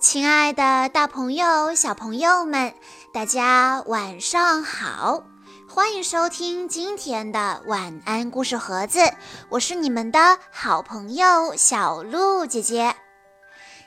亲爱的，大朋友、小朋友们，大家晚上好！欢迎收听今天的晚安故事盒子，我是你们的好朋友小鹿姐姐。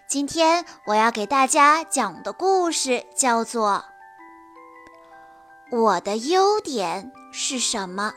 今天我要给大家讲的故事叫做《我的优点是什么》。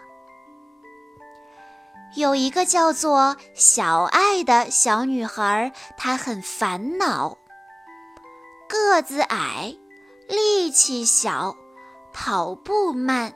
有一个叫做小爱的小女孩，她很烦恼。个子矮，力气小，跑步慢，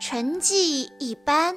成绩一般，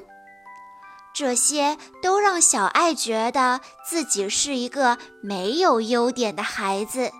这些都让小爱觉得自己是一个没有优点的孩子。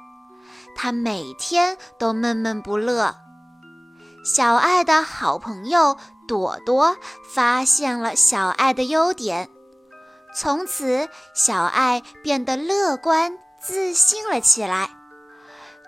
他每天都闷闷不乐。小爱的好朋友朵朵发现了小爱的优点，从此小爱变得乐观自信了起来。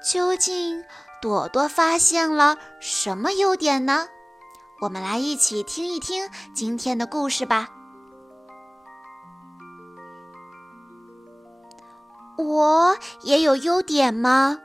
究竟朵朵发现了什么优点呢？我们来一起听一听今天的故事吧。我也有优点吗？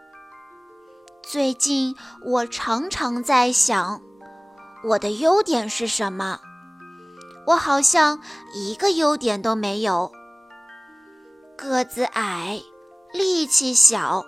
最近我常常在想，我的优点是什么？我好像一个优点都没有。个子矮，力气小。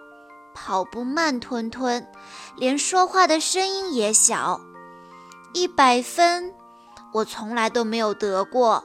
跑步慢吞吞，连说话的声音也小。一百分，我从来都没有得过。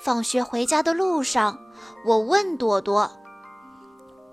放学回家的路上，我问朵朵：“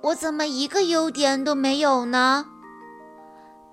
我怎么一个优点都没有呢？”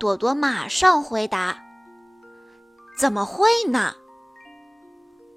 朵朵马上回答：“怎么会呢？”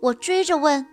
我追着问：“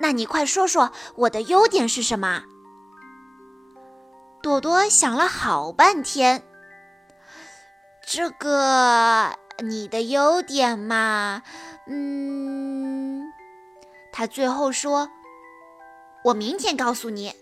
那你快说说我的优点是什么？”朵朵想了好半天，这个你的优点嘛，嗯，他最后说：“我明天告诉你。”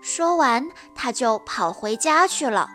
说完，他就跑回家去了。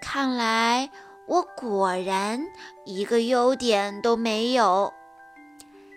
看来我果然一个优点都没有。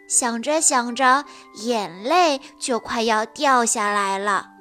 想着想着，眼泪就快要掉下来了。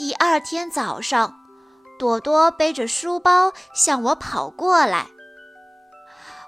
第二天早上，朵朵背着书包向我跑过来。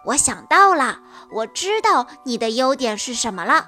我想到了，我知道你的优点是什么了。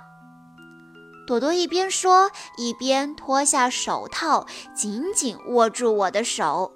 朵朵一边说，一边脱下手套，紧紧握住我的手。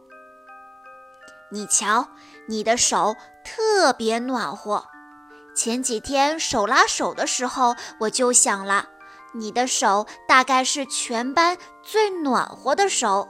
你瞧，你的手特别暖和。前几天手拉手的时候，我就想了。你的手大概是全班最暖和的手，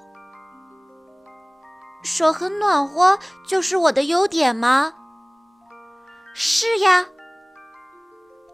手很暖和就是我的优点吗？是呀。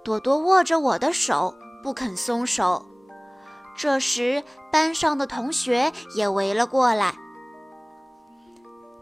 朵朵握着我的手不肯松手，这时班上的同学也围了过来。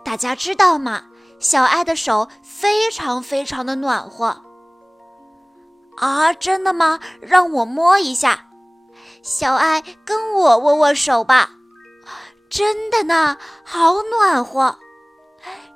大家知道吗？小爱的手非常非常的暖和。啊，真的吗？让我摸一下，小爱，跟我握握手吧。真的呢，好暖和，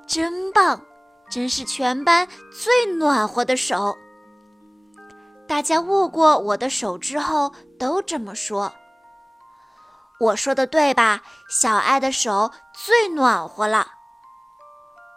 真棒，真是全班最暖和的手。大家握过我的手之后都这么说。我说的对吧？小爱的手最暖和了。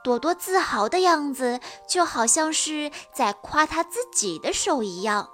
朵朵自豪的样子，就好像是在夸她自己的手一样。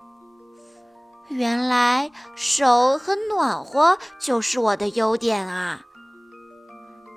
原来手很暖和就是我的优点啊！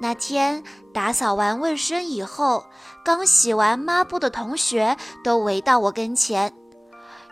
那天打扫完卫生以后，刚洗完抹布的同学都围到我跟前。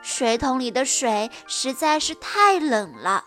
水桶里的水实在是太冷了，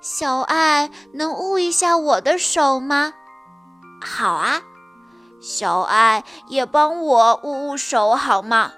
小爱能捂一下我的手吗？好啊。小爱也帮我捂捂手好吗？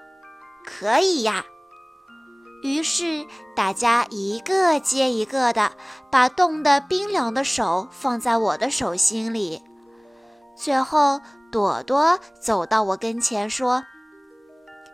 可以呀。于是大家一个接一个的把冻得冰凉的手放在我的手心里。最后，朵朵走到我跟前说：“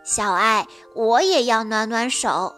小爱，我也要暖暖手。”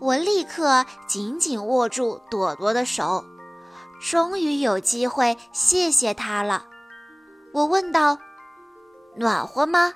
我立刻紧紧握住朵朵的手，终于有机会谢谢她了。我问道：“暖和吗？”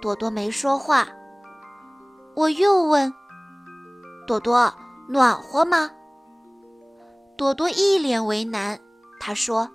朵朵没说话。我又问：“朵朵，暖和吗？”朵朵一脸为难，她说：“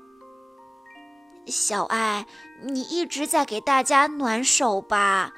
小爱，你一直在给大家暖手吧？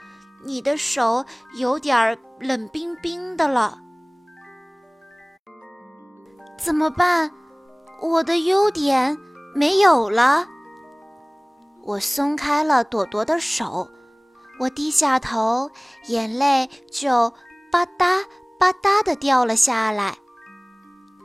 你的手有点冷冰冰的了，怎么办？我的优点没有了。”我松开了朵朵的手，我低下头，眼泪就吧嗒吧嗒的掉了下来。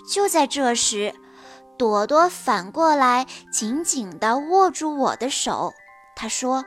就在这时，朵朵反过来紧紧地握住我的手，她说：“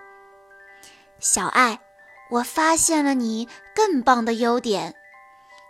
小爱，我发现了你更棒的优点，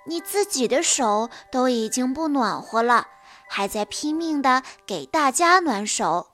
你自己的手都已经不暖和了，还在拼命地给大家暖手。”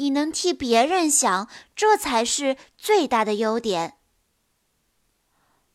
你能替别人想，这才是最大的优点。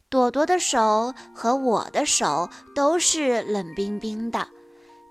朵朵的手和我的手都是冷冰冰的，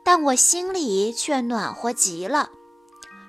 但我心里却暖和极了。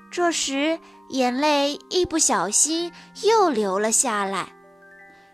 这时，眼泪一不小心又流了下来，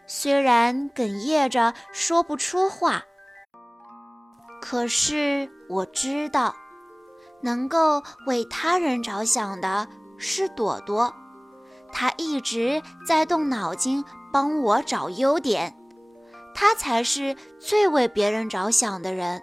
虽然哽咽着说不出话，可是我知道，能够为他人着想的。是朵朵，她一直在动脑筋帮我找优点，她才是最为别人着想的人。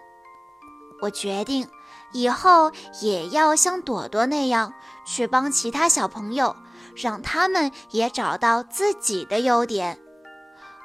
我决定以后也要像朵朵那样去帮其他小朋友，让他们也找到自己的优点。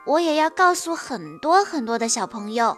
我也要告诉很多很多的小朋友，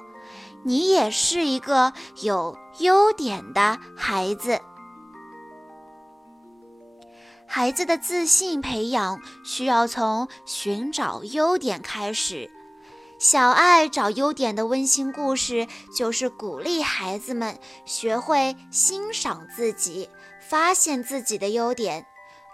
你也是一个有优点的孩子。孩子的自信培养需要从寻找优点开始。小爱找优点的温馨故事，就是鼓励孩子们学会欣赏自己，发现自己的优点，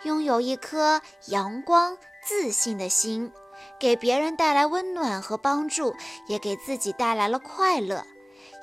拥有一颗阳光自信的心，给别人带来温暖和帮助，也给自己带来了快乐，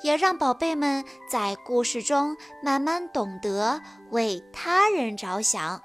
也让宝贝们在故事中慢慢懂得为他人着想。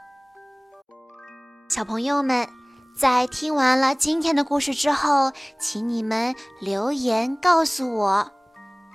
小朋友们，在听完了今天的故事之后，请你们留言告诉我，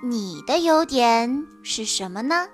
你的优点是什么呢？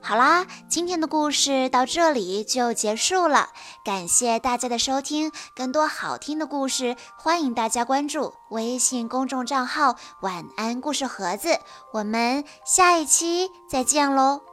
好啦，今天的故事到这里就结束了，感谢大家的收听。更多好听的故事，欢迎大家关注微信公众账号“晚安故事盒子”。我们下一期再见喽！